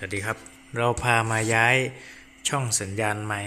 สวัสดีครับ เราพามาย้ายช่องสัญญาณไม้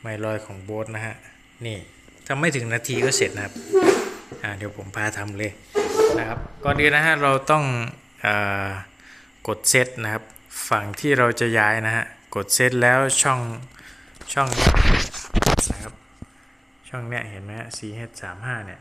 ไม้ลอยของโบ๊ทนะฮะ นี่ทำไม่ถึงนาทีก็เสร็จนะครับ อ่าเดี๋ยวผมพาทำเลยนะครับ ก่อนอื่นนะฮะเราต้องอกดเซตนะครับ ฝั่งที่เราจะย้ายนะฮะ กดเซตแล้วช่องช่องเนี้ยนะครับ ช่องเนี้ยเห็นไหมฮะ CH 3 5 เนี่ย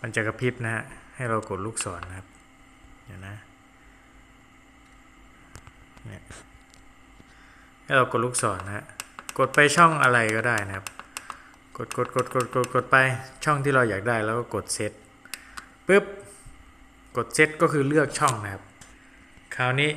มันจะกระพริบนะฮะ ให้เรากดลูกศรนะครับ เดี๋ยวนะ เนี่ยให้เรากดลูกศรนะฮะกดไปช่องอะไรก็ได้นะครับ กดกดกดกดกดกดไปช่องที่เราอยากได้แล้วก็กดเซตปึ๊บกดเซตก็คือเลือกช่องนะครับ คราวนี้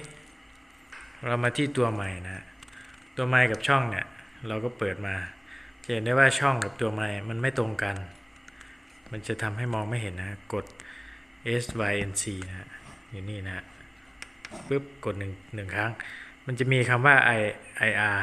เรามาที่ตัวใหม่นะตัวไม้กับช่องเนี่ยเราก็เปิดมาจะเห็นได้ว่าช่องกับตัวไม้มันไม่ตรงกัน มันจะทำให้มองไม่เห็นนะฮะกด S Y N C นะฮะอยู่นี่นะฮะ ปุ๊บกดหนึ่งหนึ่งครั้ง มันจะมีคำว่า i i r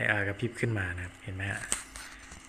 i r กระพริบขึ้นมานะครับ เห็นไหมฮะ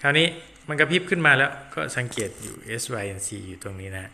คราวนี้มันกระพริบขึ้นมาแล้วก็สังเกตอยู่ s y n c อยู่ตรงนี้นะ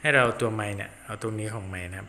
ให้เราเอาตัวไม้เนี่ยเอาตรงนี้ของไม้นะครับ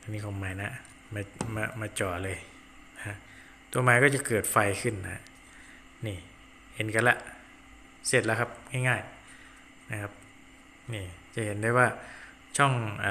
ตรงนี้ของไม้นะมามามาจ่อเลยนะฮะตัวไม้ก็จะเกิดไฟขึ้นนะนี่เห็นกันละเสร็จแล้วครับง่ายๆนะครับนี่จะเห็นได้ว่า ช่องอ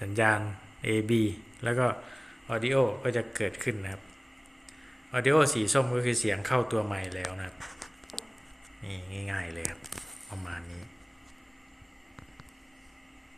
สัญญาณ AB แล้วก็ Audio ก็จะเกิดขึ้นนะครับ Audio สีส้มก็คือเสียงเข้าตัวใหม่แล้วนะครับ นี่ง่ายๆเลยครับ